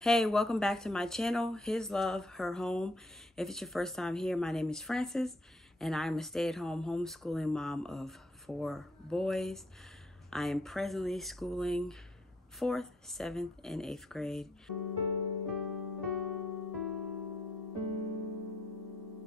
Hey, welcome back to my channel, His Love, Her Home. If it's your first time here, my name is Frances, and I'm a stay-at-home homeschooling mom of four boys. I am presently schooling fourth, seventh, and eighth grade.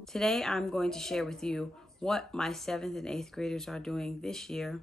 Today, I'm going to share with you what my seventh and eighth graders are doing this year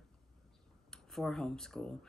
for homeschool.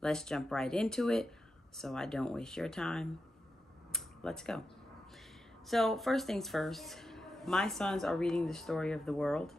Let's jump right into it so I don't waste your time. Let's go. So, first things first, my sons are reading the story of the world.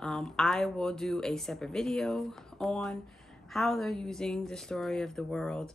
Um, I will do a separate video on how they're using the story of the world,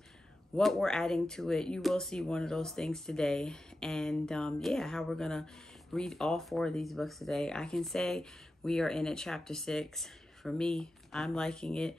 what we're adding to it. You will see one of those things today. And um, yeah, how we're going to read all four of these books today. I can say we are in at chapter six. For me, I'm liking it.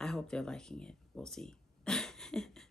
I hope they're liking it. We'll see.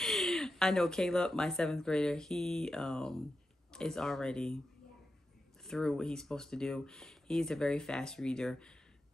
I know Caleb, my seventh grader, he um, is already through what he's supposed to do. He's a very fast reader.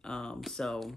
Um, so,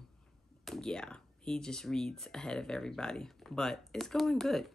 yeah, he just reads ahead of everybody. But it's going good.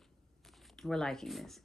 We're liking this.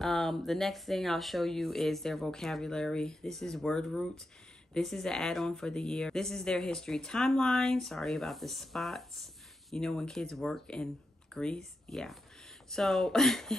Um, the next thing I'll show you is their vocabulary. This is word roots. This is an add-on for the year. This is their history timeline. Sorry about the spots. You know when kids work in grease? Yeah. So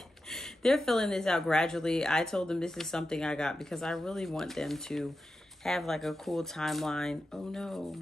they're filling this out gradually. I told them this is something I got because I really want them to have like a cool timeline. Oh no,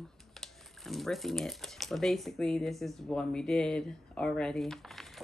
I'm ripping it. But basically this is one we did already.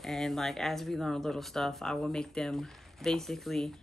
And like as we learn little stuff, I will make them basically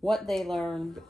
what they learned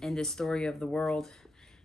in the story of the world.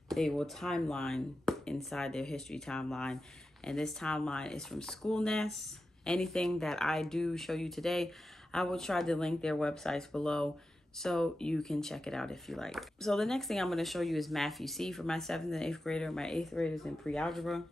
They will timeline inside their history timeline. And this timeline is from School Nest anything that I do show you today, I will try to link their websites below so you can check it out if you like. So the next thing I'm going to show you is Math-U-See for my 7th and 8th grader. My 8th grader is in pre-algebra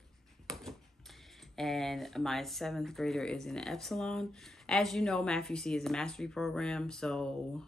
and my 7th grader is in Epsilon. As you know, Math-U-See is a mastery program. So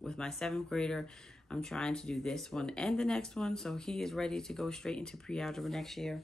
with my 7th grader, I'm trying to do this one and the next one. So he is ready to go straight into pre-algebra next year.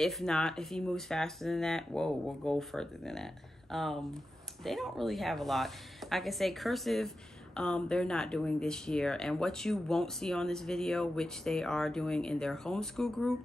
If not, if he moves faster than that, whoa, we'll go further than that. Um, they don't really have a lot. I can say cursive, um, they're not doing this year. And what you won't see on this video, which they are doing in their homeschool group,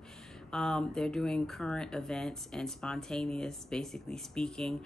um, they're doing current events and spontaneous, basically speaking.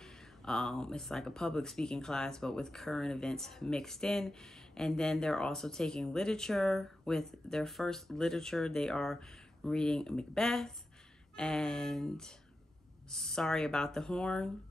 Um, it's like a public speaking class, but with current events mixed in. And then they're also taking literature. With their first literature, they are reading Macbeth and sorry about the horn.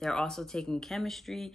They're also taking chemistry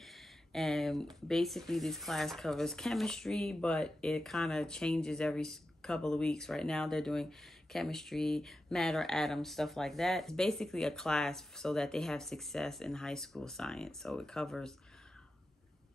and basically this class covers chemistry, but it kind of changes every couple of weeks. Right now they're doing chemistry, matter, atoms, stuff like that. It's basically a class so that they have success in high school science. So it covers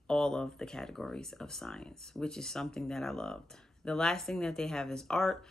all of the categories of science, which is something that I loved. The last thing that they have is art,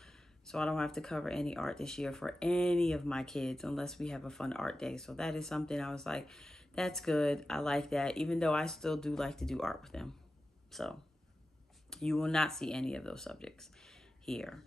so I don't have to cover any art this year for any of my kids unless we have a fun art day. So that is something I was like, that's good. I like that, even though I still do like to do art with them. So you will not see any of those subjects here.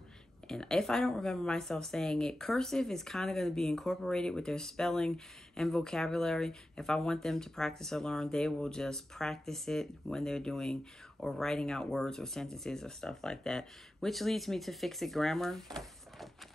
And if I don't remember myself saying it, cursive is kind of going to be incorporated with their spelling and vocabulary. If I want them to practice or learn, they will just practice it when they're doing or writing out words or sentences or stuff like that. Which leads me to Fix It Grammar.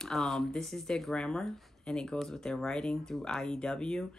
Um, this is their grammar and it goes with their writing through IEW.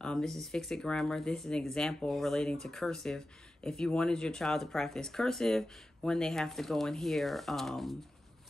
Um, this is Fix It Grammar. This is an example relating to cursive. If you wanted your child to practice cursive, when they have to go in here um,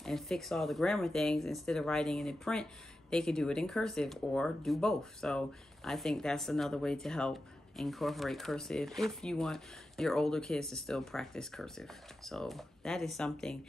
and fix all the grammar things instead of writing it in print, they could do it in cursive or do both. So I think that's another way to help incorporate cursive if you want your older kids to still practice cursive. So that is something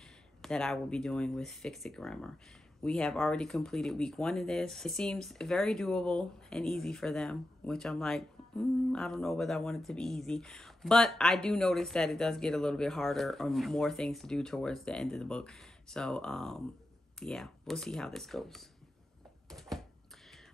that I will be doing with Fix It Grammar. We have already completed week one of this. It seems very doable and easy for them, which I'm like, mm, I don't know whether I want it to be easy. But I do notice that it does get a little bit harder or more things to do towards the end of the book. So, um, yeah, we'll see how this goes.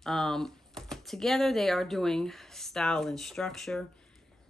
Um, together, they are doing style and structure.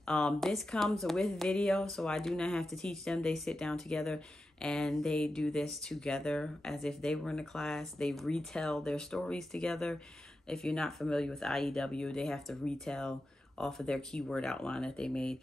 Um, this comes with video, so I do not have to teach them. They sit down together and they do this together as if they were in a class. They retell their stories together. If you're not familiar with IEW, they have to retell off of their keyword outline that they made.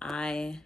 I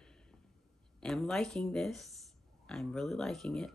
am liking this. I'm really liking it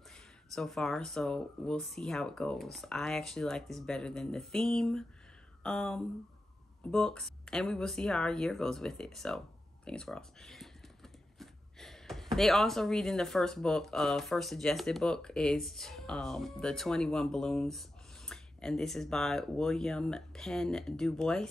so far. So we'll see how it goes. I actually like this better than the theme um, books. And we will see how our year goes with it. So fingers crossed. They also read in the first book, uh, first suggested book is um, The 21 Balloons. And this is by William Pène Du Bois.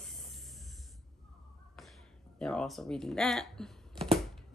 They're also reading that.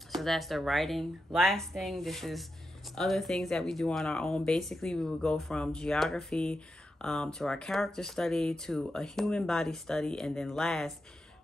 So that's their writing. Last thing, this is other things that we do on our own. Basically, we would go from geography um, to our character study to a human body study. And then last,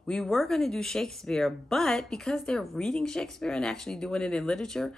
we were going to do Shakespeare, but because they're reading Shakespeare and actually doing it in literature,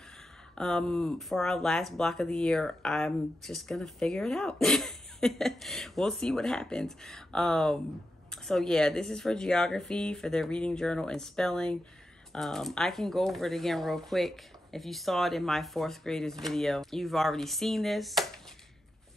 um, for our last block of the year, I'm just going to figure it out. we'll see what happens. Um, so yeah, this is for geography, for their reading journal and spelling. Um, I can go over it again real quick. If you saw it in my fourth graders video, you've already seen this.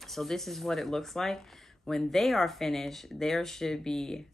So this is what it looks like. When they are finished, there should be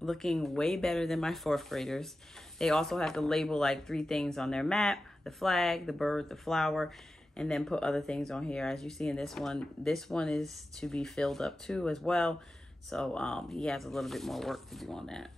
looking way better than my fourth graders. They also have to label like three things on their map, the flag, the bird, the flower, and then put other things on here. As you see in this one, this one is to be filled up too as well. So um, he has a little bit more work to do on that.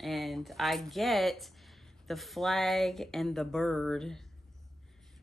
And I get the flag and the bird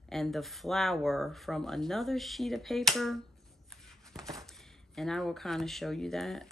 and the flower from another sheet of paper. And I will kind of show you that.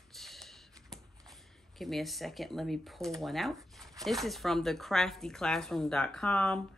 Give me a second. Let me pull one out. This is from the craftyclassroom.com.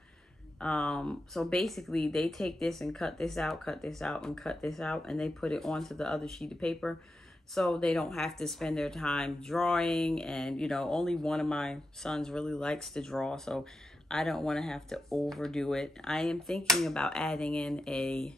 Um, so basically, they take this and cut this out, cut this out, and cut this out, and they put it onto the other sheet of paper so they don't have to spend their time drawing and you know only one of my sons really likes to draw so i don't want to have to overdo it. I am thinking about adding in a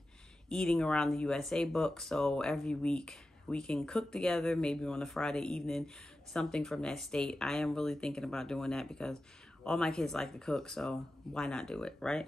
eating around the usa book so every week we can cook together maybe on a friday evening something from that state. I am really thinking about doing that because all my kids like to cook so why not do it right?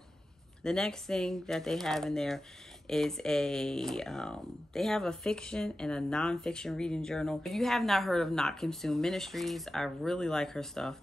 The next thing that they have in there is a um, they have a fiction and a nonfiction reading journal. If you have not heard of Not Consumed Ministries, I really like her stuff.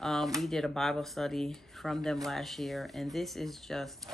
Um, we did a Bible study from them last year, and this is just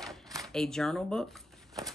a journal book,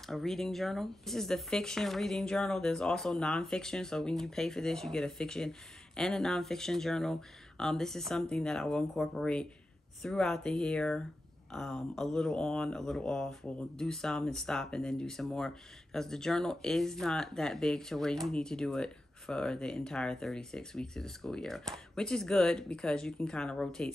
a reading journal. This is the fiction reading journal. There's also nonfiction, so when you pay for this, you get a fiction and a nonfiction journal. Um, this is something that I will incorporate throughout the year um, a little on, a little off. We'll do some and stop and then do some more because the journal is not that big to where you need to do it for the entire 36 weeks of the school year, which is good because you can kind of rotate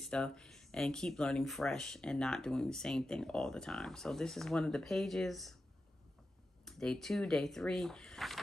stuff and keep learning fresh and not doing the same thing all the time. So this is one of the pages, day two, day three.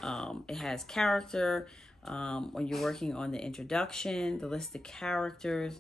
Um, it has character. Um, when you're working on the introduction, the list of characters,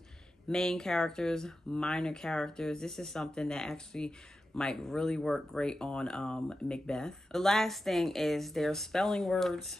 main characters, minor characters. This is something that actually might really work great on um, Macbeth. The last thing is their spelling words.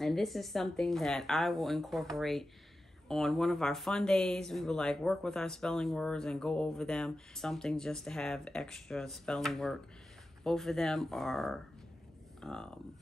And this is something that I will incorporate on one of our fun days. We will like work with our spelling words and go over them. Something just to have extra spelling work. Both of them are um,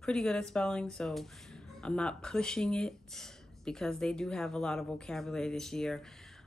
pretty good at spelling, so I'm not pushing it because they do have a lot of vocabulary this year.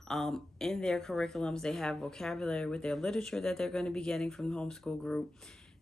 Um, in their curriculums, they have vocabulary with their literature that they're going to be getting from the homeschool group.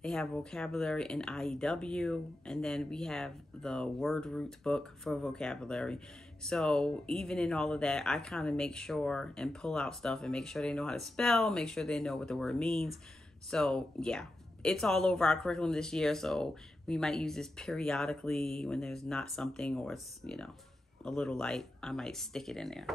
They have vocabulary in IEW, and then we have the word roots book for vocabulary. So even in all of that, I kind of make sure and pull out stuff and make sure they know how to spell, make sure they know what the word means. So yeah, it's all over our curriculum this year. So we might use this periodically when there's not something or it's, you know, a little light, I might stick it in there.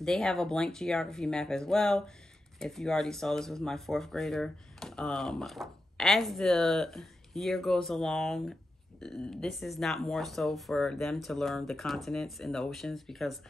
They have a blank geography map as well. If you already saw this with my fourth grader. Um, as the year goes along, this is not more so for them to learn the continents and the oceans because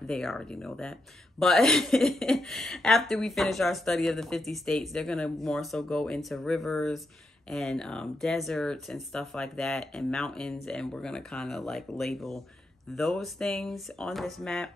they already know that. But after we finish our study of the 50 states, they're going to more so go into rivers and um, deserts and stuff like that and mountains. And we're going to kind of like label those things on this map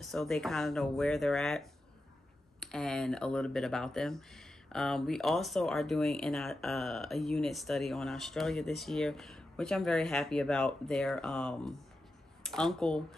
so they kind of know where they're at and a little bit about them. Um, we also are doing in a, uh, a unit study on Australia this year, which I'm very happy about. Their um, uncle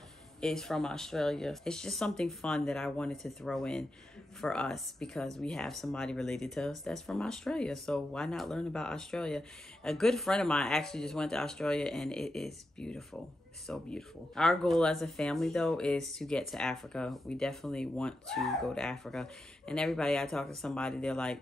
is from Australia. It's just something fun that I wanted to throw in for us because we have somebody related to us that's from Australia. So why not learn about Australia? A good friend of mine actually just went to Australia and it is beautiful. So beautiful. Our goal as a family though is to get to Africa. We definitely want to go to Africa. And everybody I talk to somebody, they're like,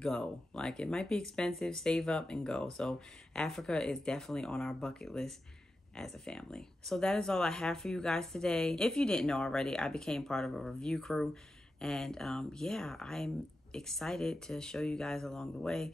go. Like it might be expensive, save up and go. So Africa is definitely on our bucket list as a family. So that is all I have for you guys today. If you didn't know already, I became part of a review crew. And um, yeah, I'm excited to show you guys along the way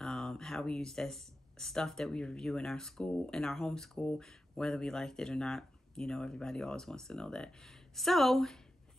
um, how we use this stuff that we review in our school, in our homeschool, whether we liked it or not. You know, everybody always wants to know that. So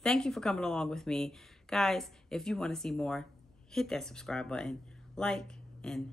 thank you for coming along with me. Guys, if you want to see more, hit that subscribe button, like, and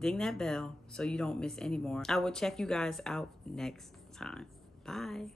ding that bell so you don't miss any more. I will check you guys out next time. Bye.